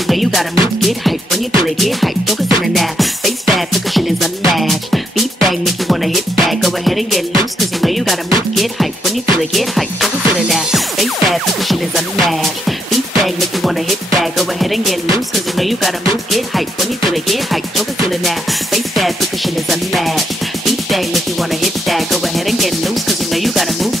you know you gotta move. Get hype when you feel it, get hype. Focus in the nap. Face bad, percussion is unmatched. Beat bang make you wanna hit that. Go ahead and get loose, cause you know you gotta move. Get hype when you feel it, get hype. Focus in the nap. Face bad, percussion is unmatched. Beat bang make you wanna hit that. Go ahead and get loose, cause you know you gotta move. Get hype when you feel it, get hype. Focus in the nap. Face bad, percussion is unmatched. Beat bang make you wanna hit that. Go ahead and get loose, cause you know you gotta move.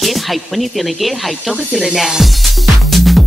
Get hype when you feel it, get hype. Focus in the nap.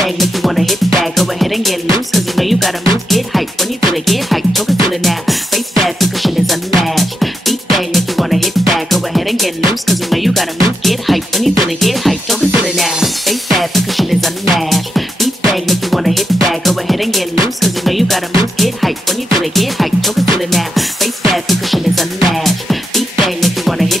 Bang, make you wanna hit that. Go ahead and get loose, cause you know you gotta move. Get hype. When you feel it, get hype. Focus in the nap. Face bad, percussion is unmatched. Beat bang, make you wanna hit that. Go ahead and get loose, cause you know you gotta move. Get hype. When you feel it, get hype. Focus in the nap. Face bad, percussion is unmatched. Beat bang, make you wanna hit that. Go ahead and get loose, cause you know you gotta move. Get hype. When you feel it, get hype. Focus in the nap. Face bad, percussion is unmatched. Beat bang, make you wanna hit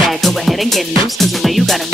that. Go ahead and get loose, cause you know you gotta move.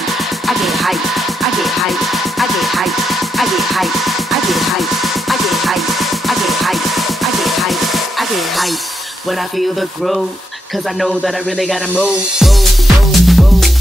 I get hype. I get hype. I get hype. I get hype. I get hype. I get hype. I get hype. I get hype. I get hype when I feel the groove. Cause I know that I really gotta move, move, move, move,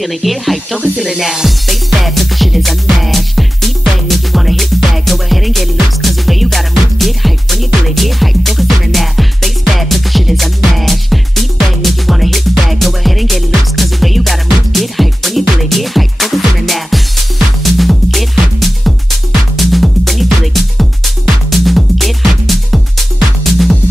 feeling, get hyped, don't conceal it now. Face bad, cause shit is unmatched.